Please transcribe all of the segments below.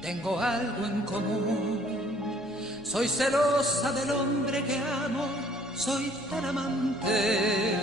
tengo algo en común. Soy celosa del hombre que amo, soy tan amante,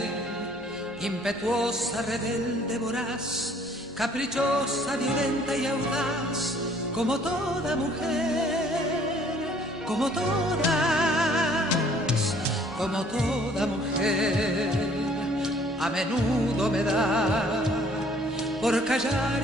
impetuosa, rebelde, voraz, caprichosa, violenta y audaz, como toda mujer, como todas, como toda mujer. A menudo me da por callar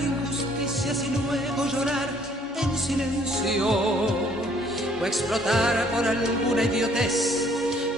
y luego llorar en silencio. O explotar por alguna idiotez,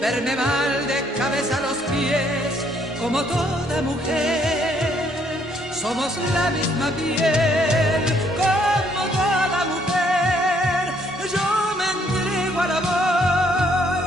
verme mal de cabeza a los pies, como toda mujer, somos la misma piel, como toda mujer, yo me entrego al amor,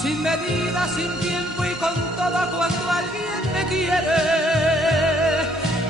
sin medida, sin tiempo y con todo cuando alguien me quiere,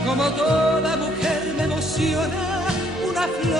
como toda mujer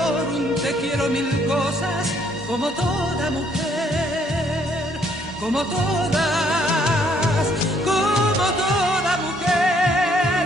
flor, un te quiero mil cosas, como toda mujer, como todas, como toda mujer,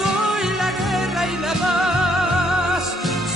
soy la guerra y la paz.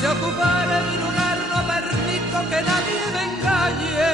Se ocupará de mi lugar, no permito que nadie me engañe.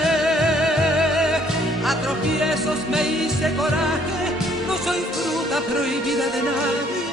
A tropiezos me hice coraje, no soy fruta prohibida de nadie,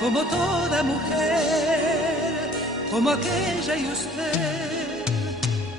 como toda mujer como aquella y usted,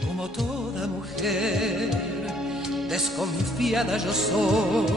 como toda mujer, desconfiada yo soy,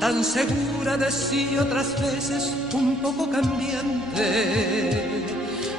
tan segura de sí otras veces un poco cambiante.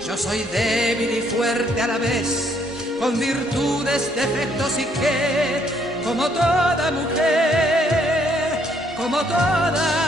Yo soy débil y fuerte a la vez, con virtudes, defectos y que, como toda mujer, como toda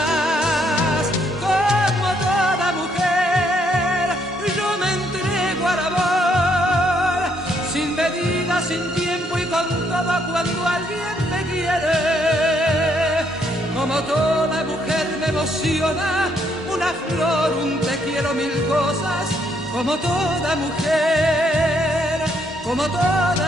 Como toda mujer me emociona una flor, un te quiero mil cosas, como toda mujer, como todas,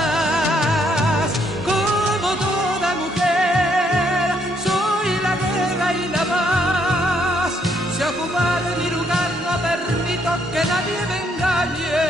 como toda mujer, soy la guerra y la paz. Se ocupa de mi lugar, no permito que nadie me engañe.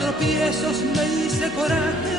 Tropiezos me hice coraje,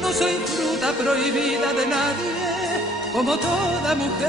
no soy fruta prohibida de nadie, como toda mujer,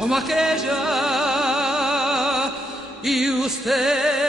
como aquella y usted.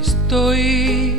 Estoy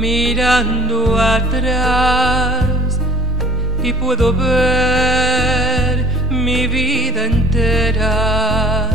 mirando atrás y puedo ver mi vida entera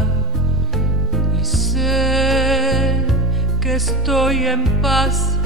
y sé que estoy en paz,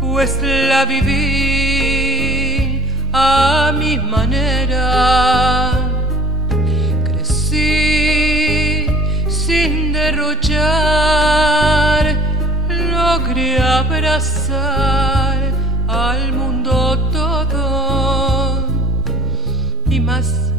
pues la viví a mi manera. Crecí sin derrochar logre abrazar al mundo todo. Y más,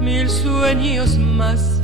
mil sueños más,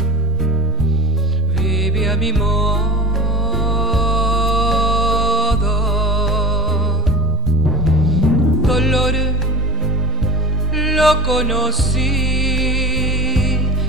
vive a mi modo. Dolor lo conocí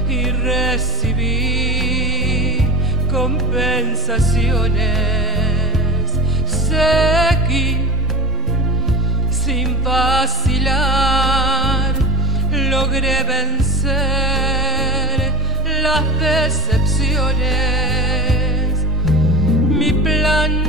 y recibí compensaciones sin vacilar, logré vencer las decepciones. Mi plan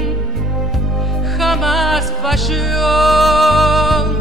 jamás falló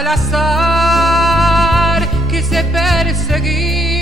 el azar quise perseguir.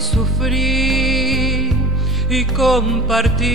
también sufrí y compartí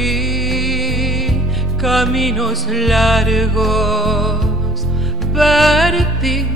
caminos largos, perdí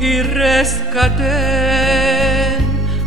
y rescaté,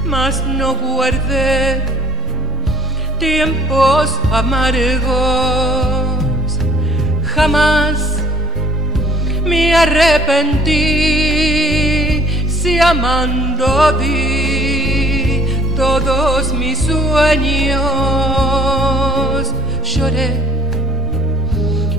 mas no guardé tiempos amargos. Jamás me arrepentí si amando todos mis sueños. Lloré.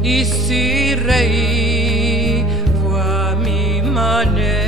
Y si reí fue a mi manera.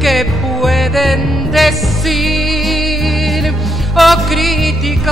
Que pueden decir o criticar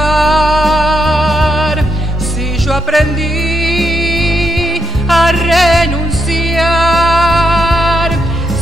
si yo aprendí a renunciar.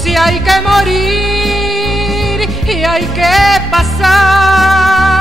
Si hay que morir hay que pasar